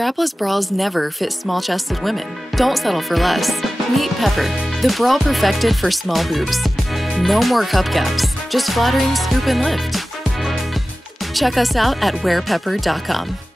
Strapless bras never fit small chested women. Don't settle for less. Meet Pepper, the bra perfected for small boobs. No more cup gaps, just flattering scoop and lift. Check us out at wearpepper.com.